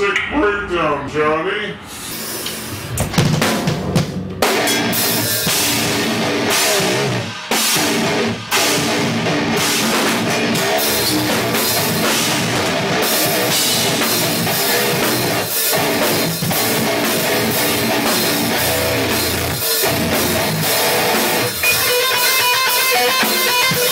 sick breakdown, Johnny.